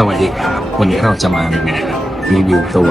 สวัสดีครับ วันนี้เราจะมารีวิวตัว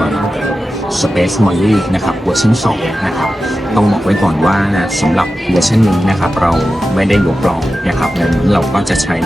Space m o l l y นะครับเวอร์ชัน2นะครับ ต้องบอกไว้ก่อนว่าสำหรับเวอร์ชันนี้นะครับ เราไม่ได้ยกกล่องนะครับดังนั้นเราก็จะใช้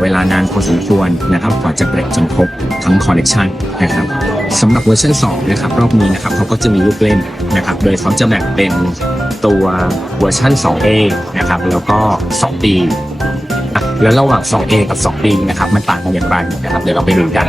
เวลานานพอสมควรนะครับกว่าจะเกรดจนครบทั้งคอลเลกชันนะครับสำหรับเวอร์ชัน2นะครับรอบนี้นะครับเขาก็จะมีลูกเล่นนะครับ โดยเขาจะแบ่งเป็นตัวเวอร์ชัน 2A นะครับแล้วก็ 2B อะ แล้วระหว่าง 2A กับ 2B นะครับมันต่างกันอย่างไรนะครับเดี๋ยวเราไปดูกัน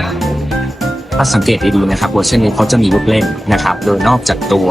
ถ้าสังเกตดีๆนะครับเวอร์ชันนี้เขาจะมีลูกเล่นนะครับโดยนอกจากตัว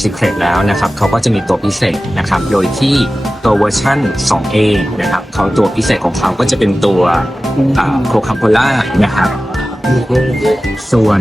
Secret แล้วนะครับเขาก็จะมีตัวพิเศษนะครับโดยที่ตัวเวอร์ชัน 2A นะครับเขาตัวพิเศษของเขาก็จะเป็นตัวโคคาโคล่านะครับ ส่วน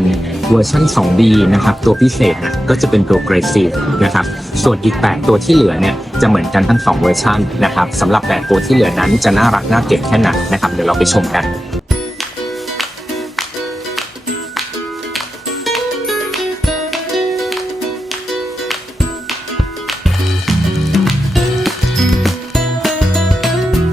เวอร์ชัน 2D นะครับ ตัวพิเศษนะก็จะเป็นตัวเกรซีนะครับ ส่วนอีก 8 ตัวที่เหลือเนี่ยจะเหมือนกันทั้ง 2 เวอร์ชันนะครับสำหรับ 8 ตัวที่เหลือนั้นจะน่ารักน่าเก็บแค่ไหนนะครับ เดี๋ยวเราไปชมกัน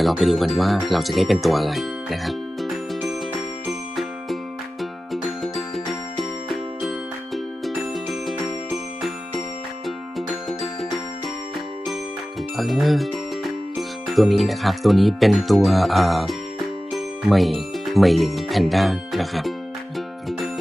ดี๋ยวเราไปดูกันว่าเราจะได้เป็นตัวอะไรนะครับตัวนี้นะครับ ตัวนี้เป็นตัวอ่าเหมยเหมยหลิงแพนด้านะครับ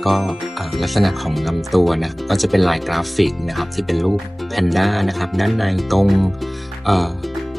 ก็ลักษณะของลำตัวนะก็จะเป็นลายกราฟิกนะครับ ที่เป็นรูปแพนด้านะครับ ด้านในตรง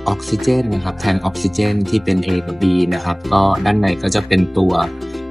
ออกซิเจนนะครับแทนออกซิเจนที่เป็น A กับ B นะครับก็ด้านในก็จะเป็นตัว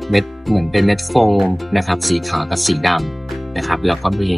เม็ดเหมือนเป็นเม็ดโฟมนะครับสีขาวกับสีดำนะครับแล้วก็มี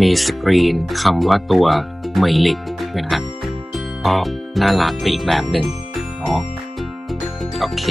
มีสกรีนคำว่าตัวเมลิงนะครับก็น่ารักไปอีกแบบหนึ่งเนาะโอเค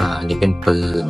อ่าอันนี้เป็นปืน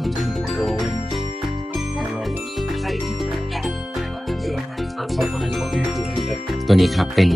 ตัวนี้ครับเป็น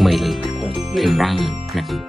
เมยลิเป็นด้านนะครับ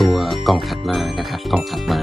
ตัวกล่องถัดมานะครับกล่องถัดมา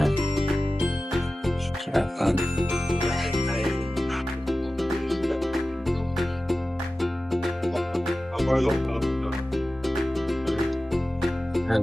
ครับ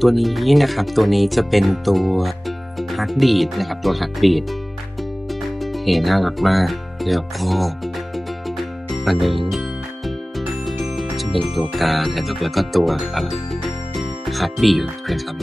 ตัวนี้นะครับตัวนี้จะเป็นตัวฮา ร์ดบีดนะครับ ตัวฮาร์ดบีดเห็นน่ารักมากแล้วก็อันนี้จะเป็นตัวกางนะครับแล้วก็ตัวฮาร์ดบีดนะครับ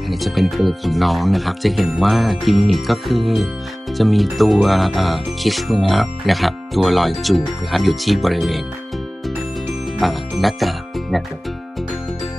อันนี้จะเป็นปืนของน้องนะครับ จะเห็นว่ากิมมิคก็คือจะมีตัวคิสเนื้อนะครับ ตัวรอยจูบนะครับอยู่ที่บริเวณหน้ากากนะครับ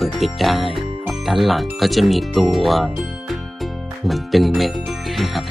ปิดปิดได้ครับด้านหลังก็จะมีตัวเหมือนเป็นเม็ดนะครับ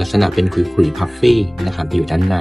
ลักษณะเป็นขุยๆพัฟฟี่นะครับ อยู่ด้านใน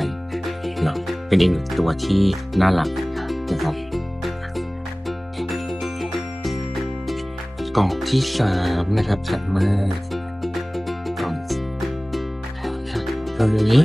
เนาะเป็นอีกหนึ่งตัวที่น่ารักนะครับกล่องที่สามนะครับถัดมา กล่องตัวนี้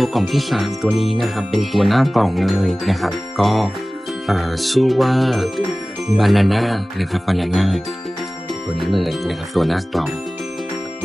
ตัวกล่องที่สามตัวนี้นะครับ เป็นตัวหน้ากล่องเลยนะครับ ก็ชื่อว่าบานาน่านะครับบานาน่าตัวนี้เลยนะครับ ตัวหน้ากล่อง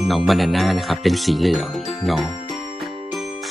น้องบานาน่านะครับ เป็นสีเหลืองน้อง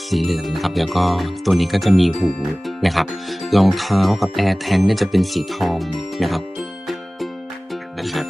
สีเหลืองนะครับ แล้วก็ตัวนี้ก็จะมีหูนะครับรองเท้ากับแอร์แทนเนี่ยจะเป็นสีทองนะครับนะครับ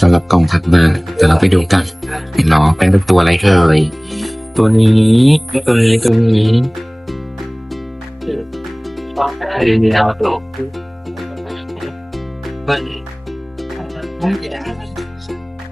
สำหรับกล่องถัดมาเดี๋ยวเราไปดูกันเนาะเป็นตัวอะไรเอ่ยตัวนี้ตัวนี้ตัวนี้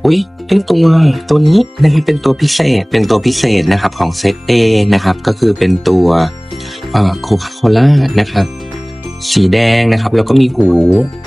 อุ้ยเป็นตัวตัวนี้นะครับเป็นตัวพิเศษเป็นตัวพิเศษนะครับของเซตเอนะครับ ก็คือเป็นตัวโคคาโคล่านะครับ สีแดงนะครับ แล้วก็มีหู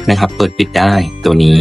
นะครับ เปิดปิดได้ตัวนี้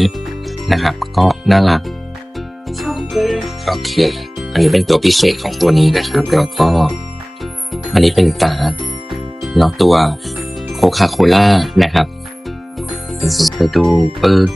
นะครับ ก็น่ารักโอเค อันนี้เป็นตัวพิเศษของตัวนี้นะครับแล้วก็ อันนี้เป็นกาเนาะตัวโคคาโคล่านะครับไปดูเปิด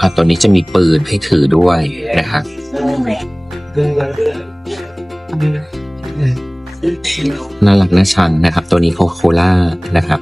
อะตัวนี้จะมีปืนให้ถือด้วยนะครับน่ารักน่าชันนะครับ ตัวนี้โคคาโคล่านะครับ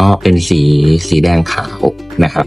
ก็เป็นสีสีแดงขาวนะครับ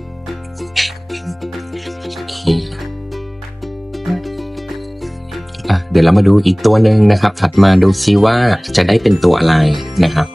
เดี๋ยวเรามาดูอีกตัวหนึ่งนะครับ ถัดมาดูซิว่าจะได้เป็นตัวอะไรนะครับ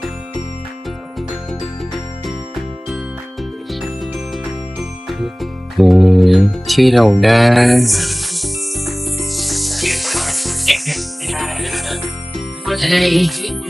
ที่เราได้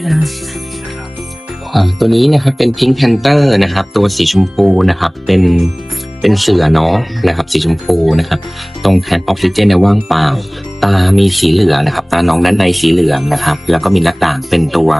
อ่า ตัวนี้นะครับเป็นพิงค์แพนเตอร์นะครับ ตัวสีชมพูนะครับ เป็นเป็นเสือเนาะนะครับ สีชมพูนะครับ ตรงแทนออกซิเจนในว่างเปล่า ตามีสีเหลืองนะครับ ตาน้องด้านในสีเหลืองนะครับ แล้วก็มีหน้าต่างเป็นตัว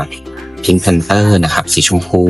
พิงค์แพนเตอร์นะครับ สีชมพู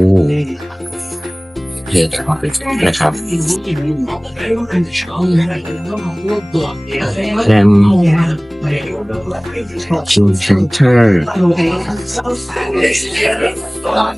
เลยนะครับแรม Pink Panther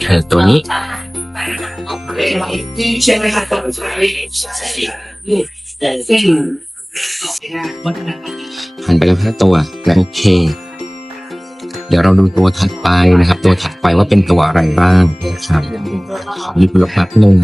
เออตัวนี้หันไปแล้วห้าตัวนะโอเค เดี๋ยวเราดูตัวถัดไปนะครับ ตัวถัดไปว่าเป็นตัวอะไรบ้างนะครับหยิบลบแป๊บหนึ่ง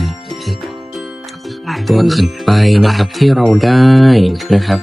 ตัวถัดไปนะครับที่เราได้นะครับ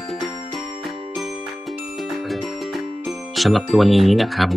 สำหรับตัวนี้นะครับ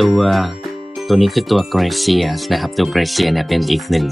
ตัวตัวนี้คือตัวกรเซียสนะครับ ตัว Gracias เนี่ยเป็นอีกหนึ่ง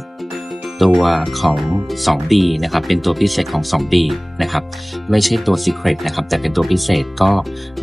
ตัวของ 2B นะครับ เป็นตัวพิเศษของ 2B นะครับ ไม่ใช่ตัว Secret นะครับ แต่เป็นตัวพิเศษก็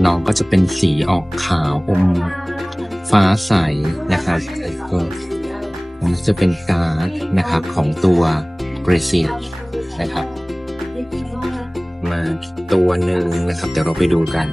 น้องก็จะเป็นสีออกขาวอมฟ้าใสนะครับก็มันจะเป็นการ์ดนะครับของตัว g r a c i a นะครับ มาตัวหนึ่งนะครับ เดี๋ยวเราไปดูกัน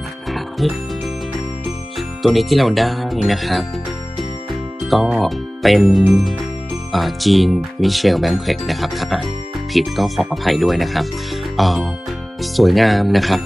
ตัวนี้ที่เราได้นะครับ ก็เป็น จีนมิเชลแบงเควตนะครับถ้าอ่านผิดก็ขออภัยด้วยนะครับสวยงามนะครับ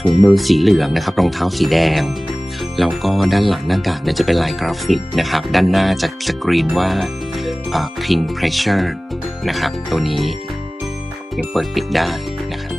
ถุงมือสีเหลืองนะครับรองเท้าสีแดงแล้วก็ด้านหลังหน้ากากเนี่ยจะเป็นลายกราฟิกนะครับ ด้านหน้าจะสกรีนว่า pin pressure นะครับ ตัวนี้ยังเปิดปิดได้นะครับ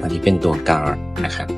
อันนี้เป็นตัวการ์ดนะครับ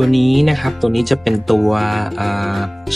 ตัวนี้นะครับตัวนี้จะเป็นตัว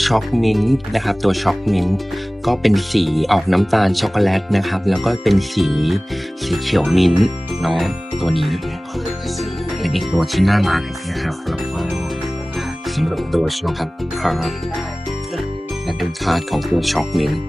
ช็อกมินนะครับตัวช็อกมินก็เป็นสีออกน้ำตาลช็อกโกแลตนะครับ แล้วก็เป็นสีสีเขียวมิ้นท์เนาะตัวนี้เป็นอีกตัวที่น่ารักนะครับแล้วก็สำหรับตัวช็อกครับคาร์ดและเป็นคาร์ดของตัวช็อกมินท์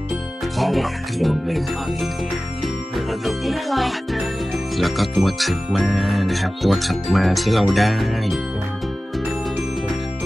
แล้วก็ตัวถัดมานะครับ ตัวถัดมาที่เราได้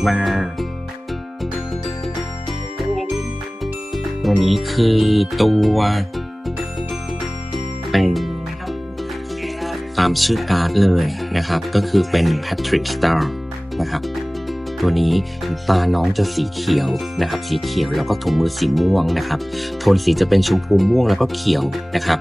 มา ตัวนี้คือตัวเป็นตามชื่อการ์ดเลยนะครับ ก็คือเป็น Patrick Star นะครับ ตัวนี้ตาน้องจะสีเขียวนะครับ สีเขียวแล้วก็ถุงมือสีม่วงนะครับ โทนสีจะเป็นชมพูม่วงแล้วก็เขียวนะครับ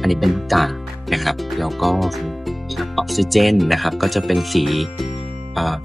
อันนี้เป็นกานะครับ แล้วก็ออกซิเจนนะครับ ก็จะเป็นสี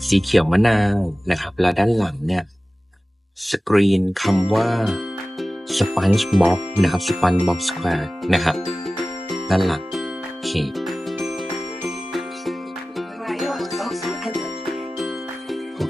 สีเขียวมะนาวนะครับ แล้วด้านหลังเนี่ยสกรีนคำว่า SpongeBob นะครับ SpongeBob Square นะครับ ด้านหลังโอเค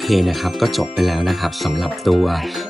เคนะครับก็จบไปแล้วนะครับสำหรับตัว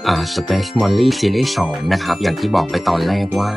อ่า Space Molly Series 2นะครับอย่างที่บอกไปตอนแรกว่า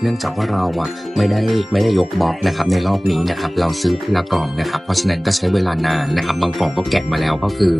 เนื่องจากว่าเราอะไม่ได้ไม่ได้ยกบล็อกนะครับในรอบนี้นะครับเราซื้อละกล่องนะครับ เพราะฉะนั้นก็ใช้เวลานานนะครับ บางกล่องก็แกะมาแล้วก็คือ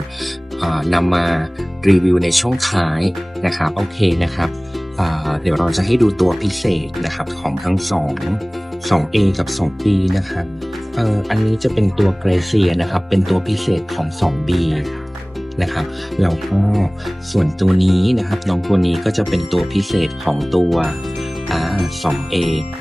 อ่านำมารีวิวในช่วงท้ายนะครับโอเคนะครับอ่าเดี๋ยวเราจะให้ดูตัวพิเศษนะครับของทั้งสอง 2A กับ 2B นะครับ เอ่อ อันนี้จะเป็นตัวเกรเซียนะครับ เป็นตัวพิเศษของ 2B นะครับแล้วก็ส่วนตัวนี้นะครับน้องตัวนี้ก็จะเป็นตัวพิเศษของตัวอ่า 2A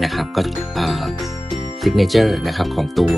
นะครับก็อ่า signature นะครับของตัว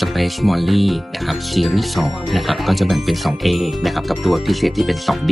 Space Molly นะครับ Series 2นะครับก็จะแบ่งเป็น 2A นะครับกับตัวพิเศษที่เป็น 2B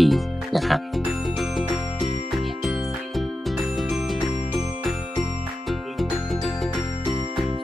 นะครับ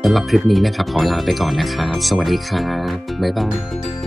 สำหรับคลิปนี้นะครับขอลาไปก่อนนะครับ สวัสดีครับ บ๊ายบาย